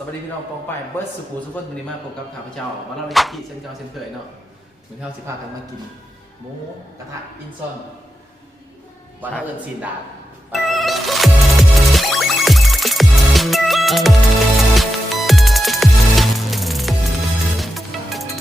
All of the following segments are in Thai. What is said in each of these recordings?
สวัสดีพี่น้องปองไปเบิร์ดสุขุสุขคนวันนี้มาพบกับข้าพเจ้า มาเล่าเรื่องที่เช่นเก่าเช่นเคยเนาะเหมือนเท่าสิพากันมากินหมูกระทะอินซอนบ้านเราเอิญซีนดาด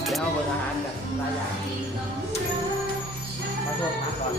เดี๋ยวเอาบร์อาหารกันหลายอย่างมาทษพักก่อน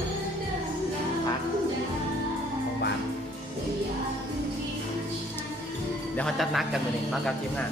ดี๋ยวเขาจัดนักกันมาเลยมากับทีมงาน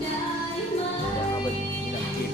เดี๋ยวเขาเป็นมีน้ำจิ้ม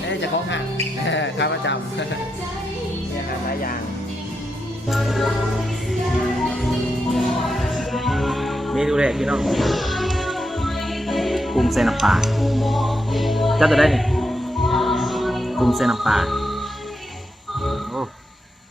เอ๊ะจะของห่างข้าประจำมีอาหารหลายอย่างเมนูแรกพี่น้องกุ้งเส้นน้ำปลาจัดจะได้นี่กุ้งเส้นน้ำปลาโอ้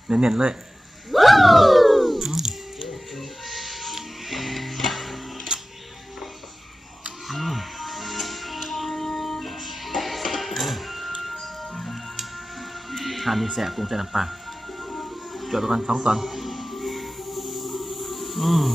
เน้นๆเลยานมีแสบปรุงใส่น้ำปลาจดไปก่อนสองตอน อืม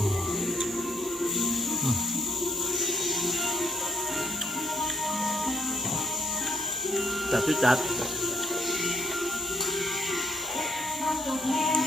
จัดชุดจัด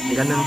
อีกอันหนึ่ง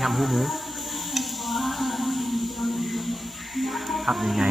ยำหูหมูครับยังไง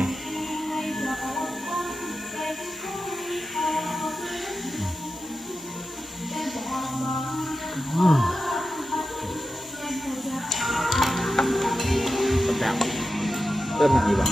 แบบเริ่มอย่างนี้ป่ะ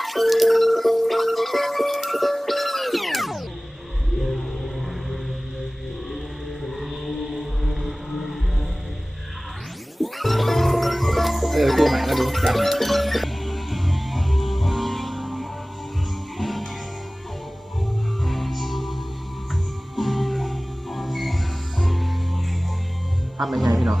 ทำยังไงพี่น้อง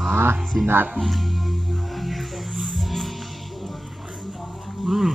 อ่าสินัดอืม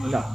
นี่ดอก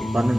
อีกตอนหนึ่ง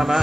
มามา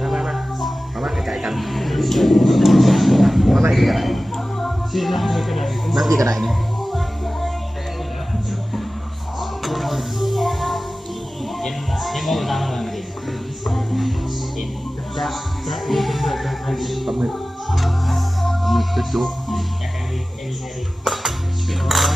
มามามามามาไก่กั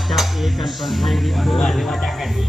นมามาอีกกระไดชื่อนั่งไม่เป็นไรนั่งอีกกระไดนี่เย็นเย็นโมงตั้งเลยดิเย็นจะจะเอเป็นแบบแบบไหนปลาหมึกปลาหมึกจุ๊จุ๊จะกันดีเอ็นเซรีจะเอกันปันไทยหรือว่าหรือว่าจะกันดี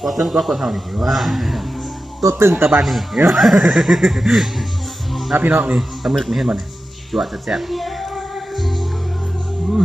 ตัวตึงตัวคนเท่านี้ว่า ตัวตึงตะบานี่นะพี่น้องนี่ปลาหมึกนี่เห็นบ่เนี่ยจวดจะแซ่บอืม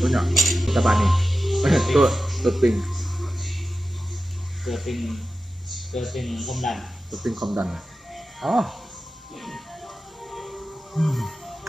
ตัวหน่อยตะบานี่ตัวตัวตึงเกิดเป็นเกิดเป็นความดันตัวตึงความดันอ๋อ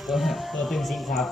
ตัวตัวตึงสิงครับ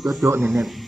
โจ๊ะโจ๊ะเน็ต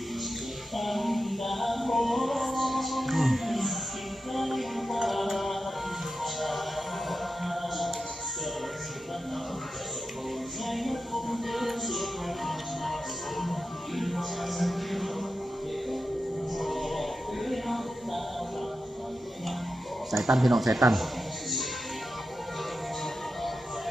Sải tăn thì nó sẽ tăn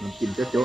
Mình chìm cho.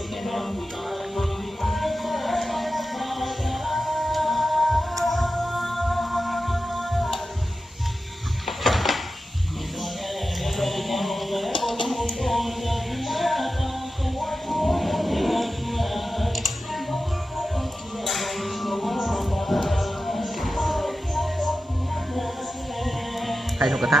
ไข่นกกระทะ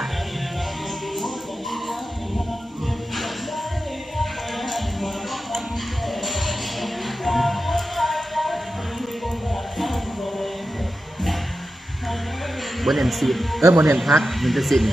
บนเห็นซีนเออบนเห็นพักมันจะสิน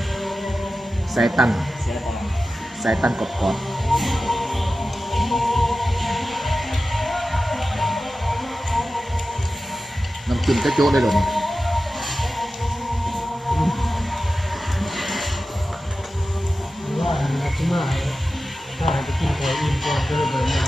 สายตันเสียตอนสายตันกรอบๆ น้ำจิ้มกระโจ๊กได้เลยว่านักมาถ้าไปกินของอิ่มก่อนก็เลยเดินมา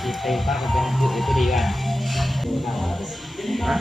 ที่ไปป้ากับเป็นคือไอ้ตัวดีกันฮะ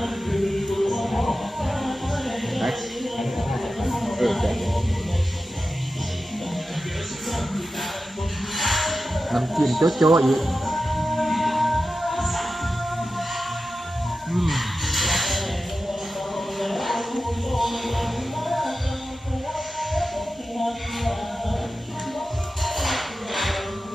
ไหนเออเจ๋งน้ำจิ้มโจ๊ะโจ๊ะอีก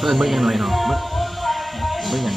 เพิ่นเบิ่งยังหน่อยเนาะเบิ่งเบิ่งยัง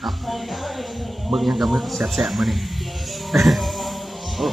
เอาเบิ่งยังกับมึกแสบๆมานี่โอ้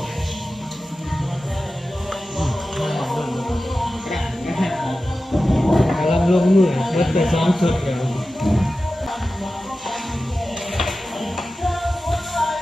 กำลังลงมือเมื่อแต่สองสุดแล้ว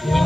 นี่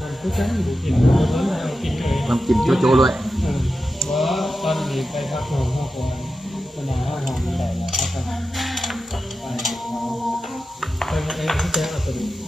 มันก็ฉันอยู่กินแล้วเรากินเองน้ำจิ้มโจ๊ะโจ๊ะด้วยว่า มีไปพักผ่อนห้องคนสนามห้องนอนมันได้แล้วก็ไปไปมาเองที่แจ้งอัตโนมัติ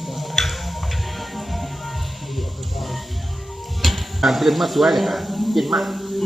การตื่นมาสวยเลยค่ะกินมาก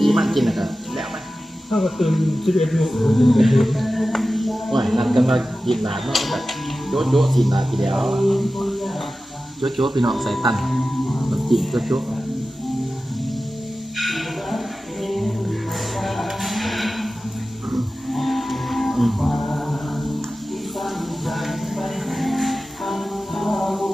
ดีมากกินนะครับแล้วไหมถ้าก็ตื่นสิบเอ็ดโมงว่านัดกันมากินหนาเนาะแบบโจ๊ะโจ๊ะกินหนาทีเดียวโจ๊ะโจ๊ะพี่น้องใส่ตันน้ำจิ้มโจ๊ะโจ๊ะ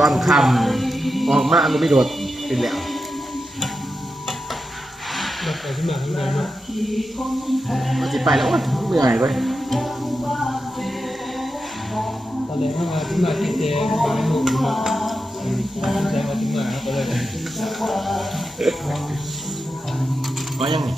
ตอนคำออกมามันไม่โดดเป็นแล้วมาไปที่มาข้างในเนาะมันจะไปแล้วโอ๊ยเหนื่อยเว้ยตอนแรกเข้ามาที่มาที่เจบางหนุ่มเนาะแจ้งมาที่มาก็เลยก็ยังนี่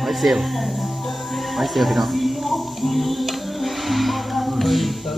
ไว้เซลลไว้เซลลพี่น้อง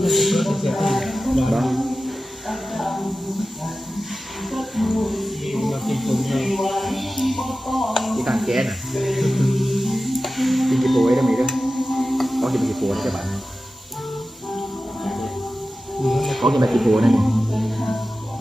บ้านมากินผมเนาะที่ทางแก๊สน่ะกินกี่ปรไว้ได้ไหมเด้อเขากินไปกี่ปรนะจ๊ะบัตรหรือว่าเขากินไปกี่ปรนั่นเอง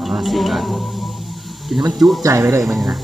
อ๋อสี่บาทกินให้มันจุใจไปเลยมันนี่นะ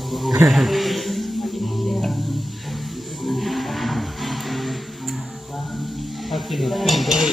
ถ้ากินแบบกินก็ได้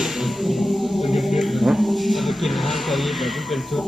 คนเด็กๆนะถ้าไปกินอาหารเกาหลีแบบที่เป็นชุด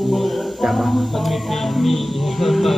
จำปะมันมีปีมีเพิ่มมา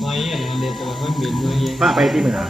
ไม้อะไรเด็ดแต่ว่าไม่เหม็นเลยป้าไปที่มือนะ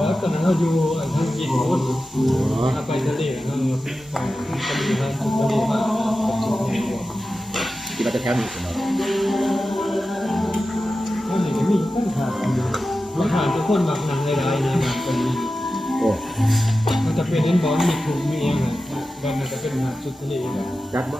ว่าตอนนั้นเราอยู่อันทั้งกินหมดถ้าไปทะเลเราไปทะเลทางทะเลมากินมาจะแถวนี้สิเนาะถ้าหนึ่งมีปัญหาปัญหาทุกคนมักหนังหลายๆนะแบบนี้ โอ้มันจะเป็นเล่นบอลมีกลุ่มมีเองเลยบอลมันจะเป็นหาจุดทะเลแบบจัดบ่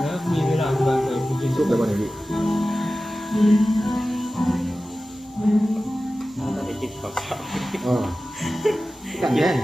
แล้วมีเวลาแบบไปกินซุปไปบ่เนี่ยพี่เราไปกินข้าวเช้าเออกันแน่น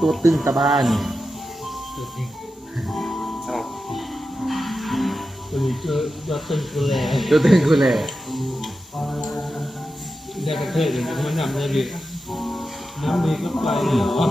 ตัวตึงตะบ้านตัวนี้เจอจะตึงกูแลตัวตึงคุณเลย ได้กระเทยอย่างมันนำได้ดีน้ำดีก็ไปเหรอ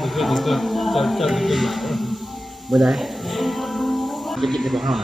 มันก็จะจะจะจะเป็นหนาวเมื่อใดจะกินในบ่อห้า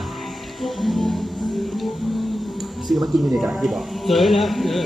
ซื้อมากินอยู่ในกันที่บอกเจอแล้วเออ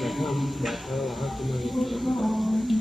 แบบทำแบบเออเขาจะมา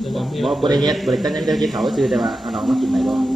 แต่ว่าไม่ว่าบริเฮ็ดบริการยังเดียวกินเขาซื้อแต่ว่าเอาน้องมากินไหนบ่บอ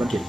มันจะบอกว่ามันจะมากิน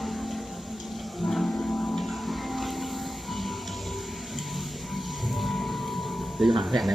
เดี๋ยวอยู่ห่างแพงไหน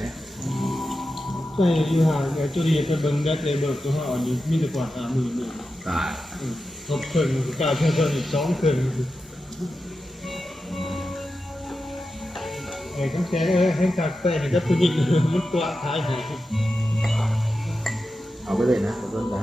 ไปอยู่ห่างจุดีไปเบิ่งดัดเลยเบิกตัวห่อนี้มีแต่กว่าหามือนี่ตายครบเคินกล้าเพิ่มอีกสองเคินไอ้ทั้งแกเอ้ยให้กักไปให้กับผู้หญิงมันตัวท้ายหายเอาไปเลยนะขอโทษนะ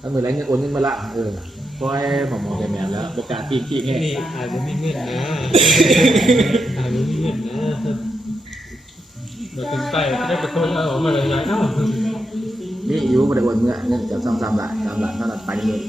ถ้ามือไรเงินโอนเงินมาละเออเพราะให้ผมมองแต่แมนแล้วประกาศปีกปีกไงนี่อาจจะไม่เงินนะอาจจะไม่เงินนะมาถึงไปก็ได้ไปคนเอาออกมาเลยไงเอ้านี่อยู่บริโภคเมื่อเงินกับซ้ำซ้ำละซ้ำละเท่านั้นไปเงิน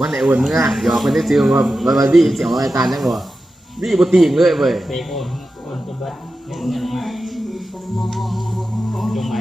วันไหนโอนเมื่อหยอกคนที่ซื้อว่าวันวันบี้เสียงว่าไอ้ตาลนั่งบ่บี้บ่ตีงเลยเว้ยเฟกโอนโอนจะบัดเงินเงินมาจงไป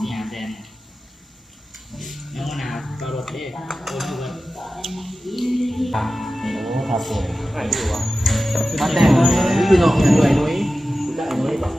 สี่ห้าแสนน้องมะนาว กระโดดเด้โอนทุกวันโอ้ครับผมมาแต่งนี่คือน้องหน่วยหน่วยรู้จักหน่วยปะ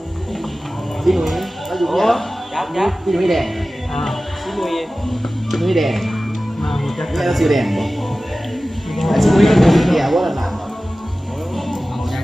พี่หน่วยแล้วอยู่เนี่ยยับยับพี่หน่วยแดงอ้าวชิลุยพี่หน่วยแดงมาหมดจักนี่เราซื้อแดงบ่ไอ้ชิ้นนี้มันเป็นเกียว่าหลานบ่เอาได้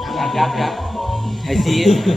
แต่ยับยับยับไอซี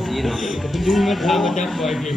ซีเนาะดูเงินทามันจักบ่อยจริง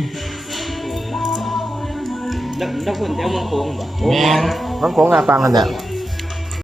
นักนักคนแถวเมืองโค้งบ่แม่นมันคงหน้าปังกันเนี่ยเ